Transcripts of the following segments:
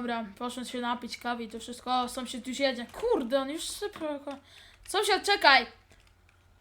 Dobra, poszedł się napić kawy i to wszystko. O, sąsiad już jedzie. Kurde, on już szybko. Sąsiad, czekaj!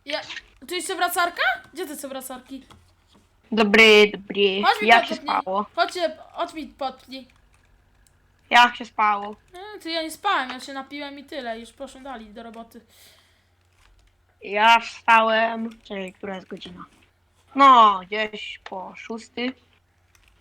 Ja... Tu jest wracarka? Gdzie te wracarki? Dobry, dobry. Chodź mi Jak się podpnij. spało? Chodźcie, chodź mi podpnij. Jak się spało? Nie, to ja nie spałem, ja się napiłem i tyle. Już proszę dali do roboty. Ja wstałem. Czyli która jest godzina? No, gdzieś po szósty.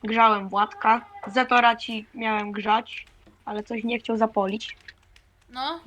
Grzałem Władka. Zetora ci miałem grzać, ale coś nie chciał zapolić. No.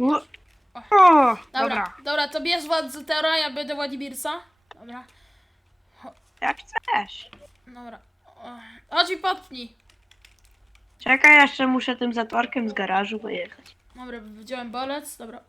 O, dobra. dobra. Dobra, to bierz Władzetera, ja będę Władimirca. Dobra, Jak chcesz. dobra. Chodź mi podpnij. Czekaj, jeszcze muszę tym zatorkiem z garażu wyjechać. Dobra, wziąłem bolec, dobra.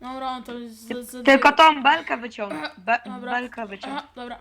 Dobra, on to jest... Z, z, Tylko tą belkę wyciągnę. Be belkę wyciągnę. Aha, dobra.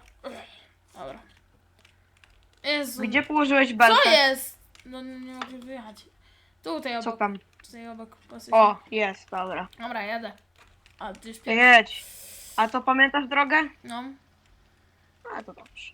Dobra. Jezu. Gdzie położyłeś belkę? Co jest? No nie, nie mogę wyjechać. Tutaj obok. Co tam? Tutaj obok. O, jest, dobra. Dobra, jadę. A, ty już jedź. A to pamiętasz drogę? No. A to dobrze.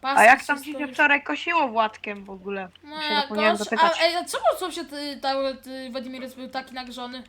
Pas A jak tam ci się wczoraj kosiło Władkiem w ogóle? No się jak zapomniałem gość, zapytać. a, ej, a czemu są się ty, ta, ty Władimir był taki nagrzony?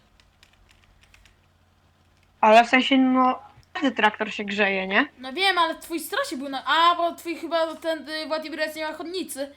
Ale w sensie, no, każdy traktor się grzeje, nie? No wiem, ale twój strasznie był na... A, bo twój chyba ten y, Władimir nie ma chodnicy.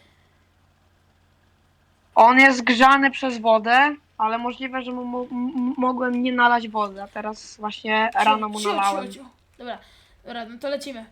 On jest grzany przez wodę, ale możliwe, że mu m- mogłem nie nalać wody, a teraz właśnie rano mu Ciu, ciu, nalałem. ciu. Dobra, dobra, no to lecimy.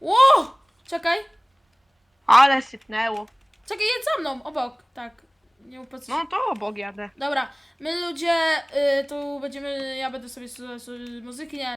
Ło! Czekaj, Ale sypnęło. czekaj, jedź za mną, obok, tak. Nie upatrz. No to obok jadę. Dobra, my ludzie, y, tu będziemy, ja będę sobie słuchać muzyki, nie?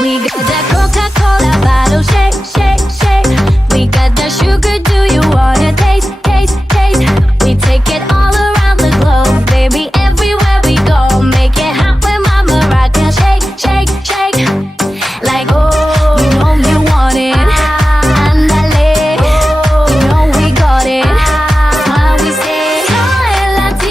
We got that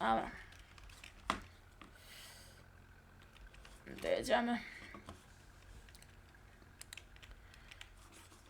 Dobra. Dojedziemy.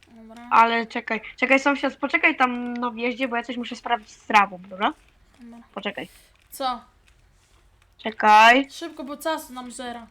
Dobra, Ale czekaj, czekaj sąsiad, poczekaj tam na wjeździe, bo ja coś muszę sprawdzić z trawą, dobra? dobra. Poczekaj. Co? Czekaj. Szybko, bo czas nam żera.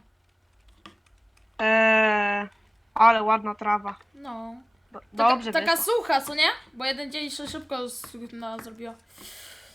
Eee, ale ładna trawa. No. Do- Taka, Dobrze, taka wyszło. sucha, co nie? Bo jeden dzień się szybko s- no, zrobiła.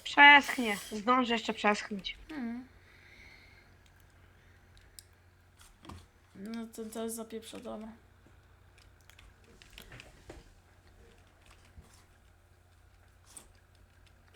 Przeschnie. Zdążę jeszcze przeschnąć. Hmm. No to, to jest zapieprza, dobra.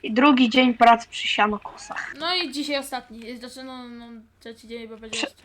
I drugi dzień pracy przy sianokosach. No i dzisiaj ostatni. Znaczy, no, no trzeci dzień, bo będzie. Prze- jeszcze-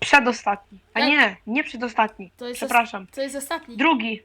Przedostatni. A Jak? nie, nie przedostatni. To jest Przepraszam. To jest ostatni. Drugi.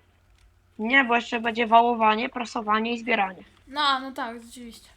Nie, bo jeszcze będzie wałowanie, prasowanie i zbieranie. No, no tak, rzeczywiście.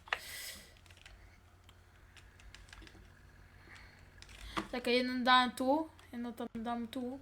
Czekaj, jeden dałem tu, jedno tam dam tu.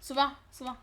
Suwa, suwa.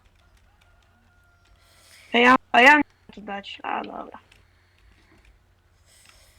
A ja, a ja tu dać. A dobra.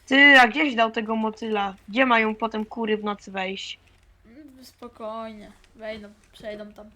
Ty, a gdzieś dał tego motyla? Gdzie mają potem kury w nocy wejść? Mm, Spokojnie, wejdą, przejdą tam.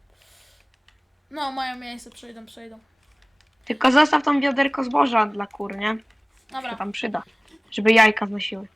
No, mają miejsce, przejdą, przejdą. Tylko zostaw tam wiaderko zboża dla kur, nie? Się Dobra, tam przyda. Żeby jajka znosiły.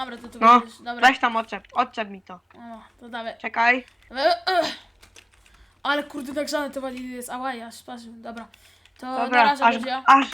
Dobra, to tu No, będziesz, dobra. Weź tam odczep, odczep mi to. O, to dawaj. Czekaj. E, e. Ale kurde, tak żadne to wali jest. Ała, ja. Dobra. To Dobra, na razie aż, będzie. aż,